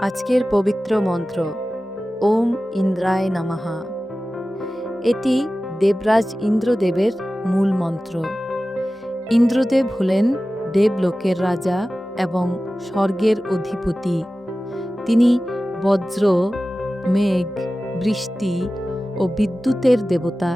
আজকের পবিত্র মন্ত্র, ওম ইন্দ্রায় নামাহা এটি দেবরাজ ইন্দ্রদেবের মূল মন্ত্র। ইন্দ্রদেব হলেন দেবলোকের রাজা এবং স্বর্গের অধিপতি। তিনি বজ্র, মেঘ, বৃষ্টি ও বিদ্যুতের দেবতা।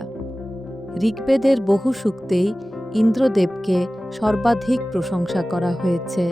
ঋগ্বেদের বহু সূক্তেই ইন্দ্রদেবকে সর্বাধিক প্রশংসা করা হয়েছে,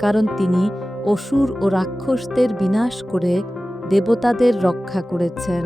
কারণ তিনি অসুর ও রাক্ষসদের বিনাশ করে দেবতাদের রক্ষা করেছেন।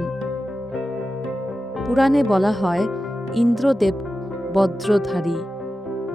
পুরাণে বলা হয়, ইন্দ্রদেব বজ্রধারী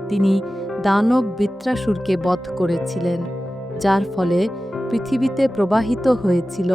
তিনি দানব বৃত্রাসুরকে বধ করেছিলেন, যার ফলে পৃথিবীতে প্রবাহিত হয়েছিল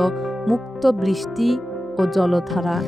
মুক্ত বৃষ্টি ও জলধারা।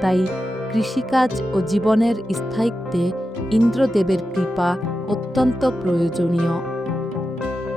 তাই কৃষিকাজ ও জীবনের স্থায়িত্বে ইন্দ্রদেবের কৃপা অত্যন্ত প্রয়োজনীয়।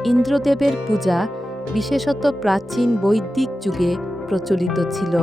ইন্দ্রদেবের পূজা বিশেষত প্রাচীন বৈদিক যুগে প্রচলিত ছিল।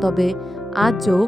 তবে আজও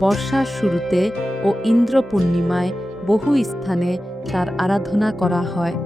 বর্ষার শুরুতে ও ইন্দ্র পূর্ণিমায় বহু স্থানে তার আরাধনা করা হয়,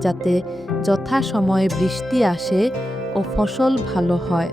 যাতে যথাসময়ে বৃষ্টি আসে ও ফসল ভালো হয়।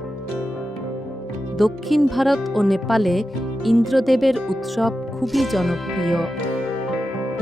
দক্ষিণ ভারত ও নেপালে ইন্দ্রদেবের উৎসব খুবই জনপ্রিয়।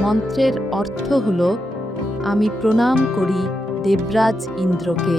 মন্ত্রের অর্থ হল, আমি প্রণাম করি দেবরাজ ইন্দ্রকে,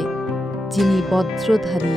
যিনি বজ্রধারী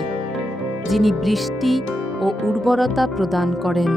যিনি বৃষ্টি ও উর্বরতা প্রদান করেন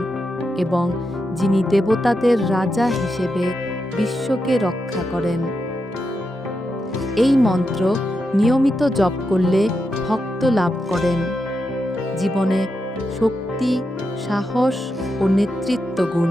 এবং যিনি দেবতাদের রাজা হিসেবে বিশ্বকে রক্ষা করেন। এই মন্ত্র নিয়মিত জপ করলে ভক্ত লাভ করেন। জীবনে শক্তি, সাহস ও নেতৃত্ব গুণ,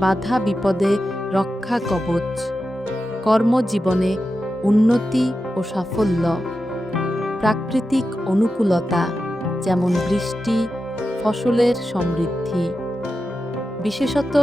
বাধা বিপদে রক্ষা কবচ, কর্মজীবনে উন্নতি ও সাফল্য। প্রাকৃতিক অনুকূলতা, যেমন বৃষ্টি, ফসলের সমৃদ্ধি। বিশেষত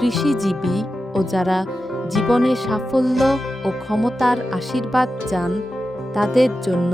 কৃষিজীবী ও যারা জীবনে সাফল্য ও ক্ষমতার আশীর্বাদ চান, তাদের জন্য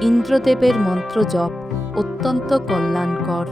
ইন্দ্রদেবের মন্ত্র জপ অত্যন্ত কল্যাণকর।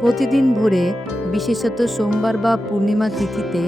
প্রতিদিন ভোরে, বিশেষত সোমবার বা পূর্ণিমা তিথিতে,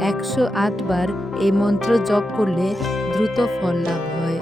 একশো বার এই মন্ত্র জপ করলে দ্রুত ফল লাভ হয়।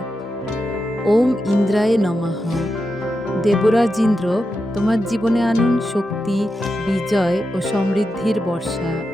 ওম ইন্দ্রায় নমাহ দেবরাজ ইন্দ্র তোমার জীবনে আনুন শক্তি, বিজয় ও সমৃদ্ধির বর্ষা।